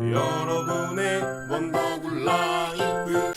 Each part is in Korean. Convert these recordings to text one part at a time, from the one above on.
여러분의 원더블 라이프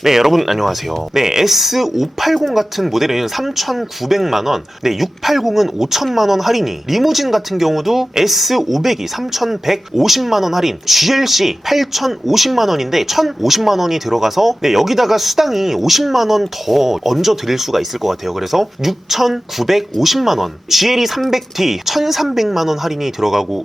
네, 여러분 안녕하세요. 네, S580 같은 모델은 3,900만 원, 네, 680은 5천만 원 할인이, 리무진 같은 경우도 S500이 3,150만 원 할인, GLC 8,050만 원인데 1,050만 원이 들어가서, 네, 여기다가 수당이 50만 원 더 얹어 드릴 수가 있을 것 같아요. 그래서 6,950만 원, GLE 300T 1,300만 원 할인이 들어가고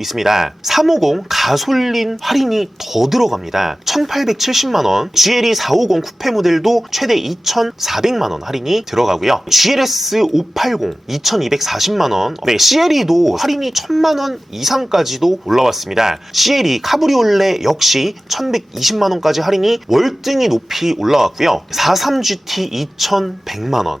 있습니다. 350 가솔린 할인이 더 들어갑니다. 1,870만 원, GLE 450 쿠페 모델도 최대 2,400만 원 할인이 들어가고요. GLS 580 2,240만 원, 네, CLE도 할인이 1,000만 원 이상까지도 올라왔습니다. CLE 카브리올레 역시 1,120만 원까지 할인이 월등히 높이 올라왔고요. 43GT 2,100만 원,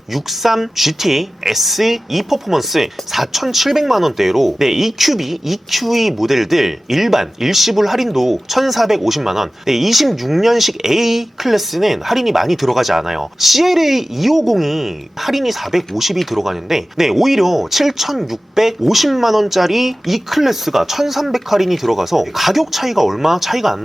63GT S E 퍼포먼스 4,700만 원대로 네, EQB, EQE 모델들 일반 일시불 할인도 1,450만 원, 네, 26년식 A 클래스는 할인 이 많이 들어가지 않아요. CLA 250이 할인이 450이 들어가는데, 네, 오히려 7,650만 원짜리 이 클래스가 1,300 할인이 들어가서 가격 차이가 얼마 차이가 안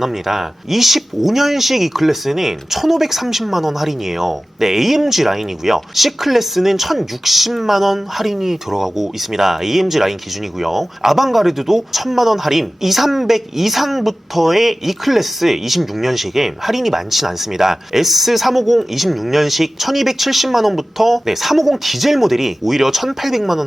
납니다. 25년식 이 클래스는 1,530만 원 할인이에요. 네, AMG 라인이고요. C 클래스는 1,060만 원 할인이 들어가고 있습니다. AMG 라인 기준이고요. 아방가르드도 1,000만 원 할인, 2, 300 이상부터의 E 클래스 26년식에 할인이 많진 않습니다. S350 26년식 1270만원부터 네, 350 디젤 모델이 오히려 1800만원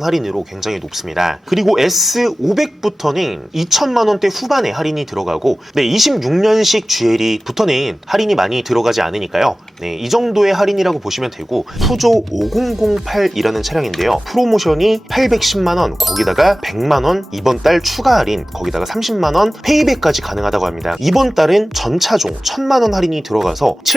할인으로 굉장히 높습니다. 그리고 S500부터는 2000만원대 후반에 할인이 들어가고 네, 26년식 GLE부터는 할인이 많이 들어가지 않으니까요. 네, 이 정도의 할인이라고 보시면 되고 푸조 5008이라는 차량인데요. 프로모션이 810만원 거기다가 100만원 이번 달 추가 할인 거기다가 30만원 페이백까지 가능하다고 합니다. 이번 달은 전차종 1000만원 할인이 들어가서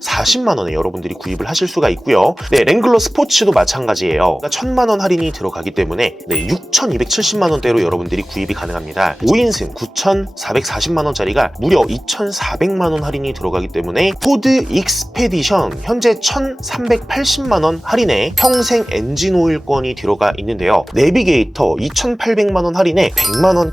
7040만 원에 여러분들이 구입을 하실 수가 있고요. 네, 랭글러 스포츠도 마찬가지예요. 1000만 원 할인이 들어가기 때문에 네, 6270만 원대로 여러분들이 구입이 가능합니다. 5인승 9440만 원짜리가 무려 2400만 원 할인이 들어가기 때문에 포드 익스페디션 현재 1380만 원 할인에 평생 엔진 오일권이 들어가 있는데요. 내비게이터 2800만 원 할인에 100만 원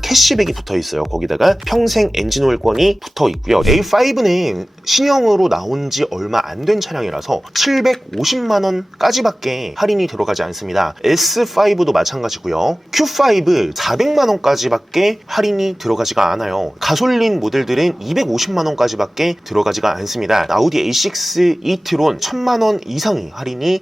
캐시백이 붙어 있어요. 거기다가 평생 엔진 오일권이 붙어 있고요. A5는 신형으로 나온 지 얼마 안 된 차량이라서 750만 원까지밖에 할인이 들어가지 않습니다. S5도 마찬가지고요. Q5 400만 원까지밖에 할인이 들어가지가 않아요. 가솔린 모델들은 250만 원까지밖에 들어가지가 않습니다. 아우디 A6 e-tron 1000만 원 이상이 할인이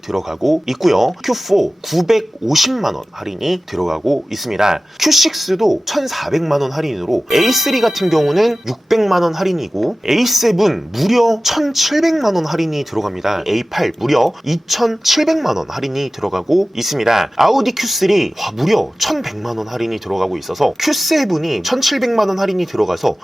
들어가고 있고요. Q4 950만 원 할인이 들어가고 있습니다. Q6도 1400만 원 할인으로 A3 같은 경우는 600만 원 할인이고 A7 무려 1700만 원 할인이 들어갑니다. A8 무려 2700만 원 할인이 들어가고 있습니다. 아우디 Q3 와, 무려 1100만 원 할인이 들어가고 있어서 Q7이 1700만 원 할인이 들어가서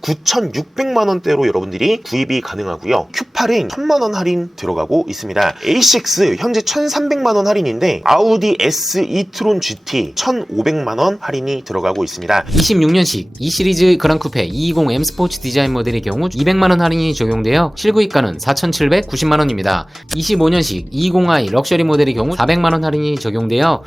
9600만 원대로 여러분들이 구입이 가능하고요. Q8은 1000만 원 할인 들어가고 있습니다. A6 현재 1300만 원 할인인데 아우디 S e-tron GT 1500만 원 할인이 들어가고 있습니다. 26년식 E 시리즈 그랑 쿠페 220 M 스포츠 디자인 모델의 경우 200만 원 할인이 적용되어 실구입가는 4,790만원입니다. 25년식 220i 럭셔리 모델의 경우 400만원 할인이 적용되어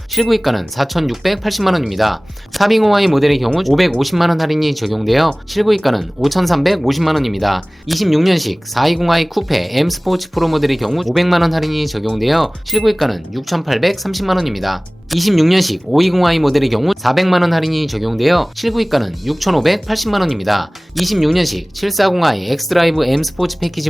실구입가는 4,680만원입니다. 420i 모델의 경우 550만원 할인이 적용되어 실구입가는 5,350만원입니다. 26년식 420i 쿠페 M 스포츠 프로 모델의 경우 500만원 할인이 적용되어 실구입가는 6,830만원입니다. 26년식 520i 모델의 경우 400만원 할인이 적용되어 실구입가는 6,580만원입니다. 26년식 740i 엑스드라이브 M 스포츠 패키지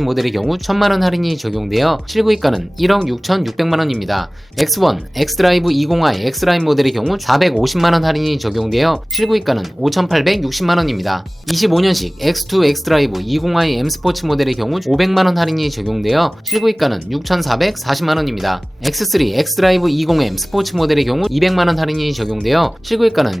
모델의 경우 1000만원 할인이 적용되어 실구입가는 1억 6,600만원입니다. X1 엑스드라이브 20i X라인 모델의 경우 450만원 할인이 적용되어 실구입가는 5,860만원입니다. 25년식 X2 엑스드라이브 20i M 스포츠 모델의 경우 500만원 할인이 적용되어 실구입가는 6,440만원입니다. X3 엑스드라이브 20M 스포츠 모델의 경우 200만원 할인이 적용되어 실구입가는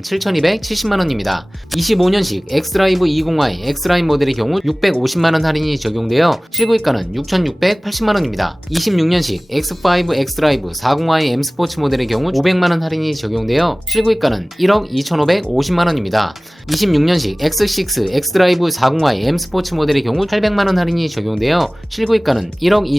7,270만원입니다. 25년식 엑스드라이브 20i X라인 모델의 경우 650만원 할인이 적용되어 실구입가는 6,680만원입니다. 26년식 X5 X드라이브 40i M 스포츠 모델의 경우 500만원 할인이 적용되어 실구입가는 1억 2,550만원입니다. 26년식 X6 X드라이브 40i M 스포츠 모델의 경우 800만원 할인이 적용되어 실구입가는 1억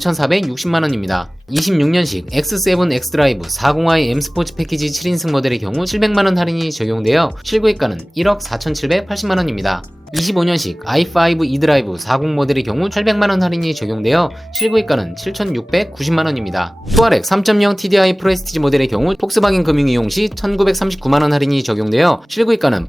2,460만원입니다. 26년식 X7 X드라이브 40i M 스포츠 패키지 7인승 모델의 경우 700만원 할인이 적용되어 실구입가는 1억 4,780만원입니다. 25년식 i5 e드라이브 40 모델의 경우 800만원 할인이 적용되어 실구입가는 7,690만원입니다. 투아렉 3.0 TDI 프레스티지 모델의 경우 폭스바겐 금융 이용 시 1,939만원 할인이 적용되어 실구입가는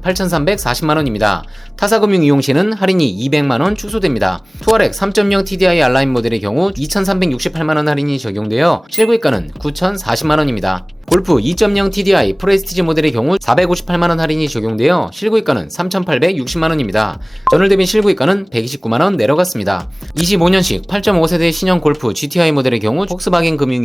8,340만원입니다. 타사 금융 이용 시는 할인이 200만원 축소됩니다. 투아렉 3.0 TDI 알라인 모델의 경우 2,368만원 할인이 적용되어 실구입가는 9,040만원입니다. 골프 2.0 TDI 프레스티지 모델의 경우 458만원 할인이 적용되어 실구입가는 3,860만원입니다. 전월 대비 실구입가는 129만원 내려갔습니다. 25년식 8.5세대 신형 골프 GTI 모델의 경우 폭스바겐 금융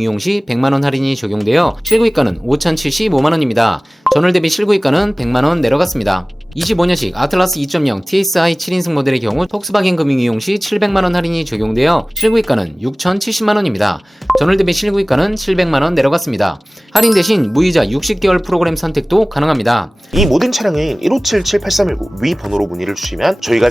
이용 시 100만원 할인이 적용되어 실구입가는 5,075만원입니다. 전월 대비 실구입가는 100만원 내려갔습니다. 25년식 아틀라스 2.0 TSI 7인승 모델의 경우 폭스바겐 금융 이용 시 700만원 할인이 적용되어 실구입가는 6,070만원입니다. 전월 대비 실구입가는 700만원 내려갔습니다. 할인 대신 무이자 60개월 프로그램 선택도 가능합니다. 이 모든 차량은 1577-8319 위 번호로 문의를 주시면 저희가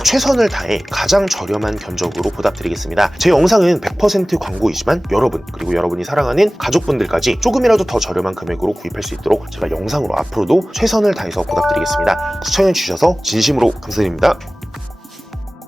최선을 다해 가장 저렴한 견적으로 보답드리겠습니다. 제 영상은 100% 광고이지만 여러분 그리고 여러분이 사랑하는 가족분들까지 조금이라도 더 저렴한 금액으로 구입할 수 있도록 제가 영상으로 앞으로도 최선을 다해서 보답드리겠습니다. 시청 해주셔서 진심으로 감사드립니다.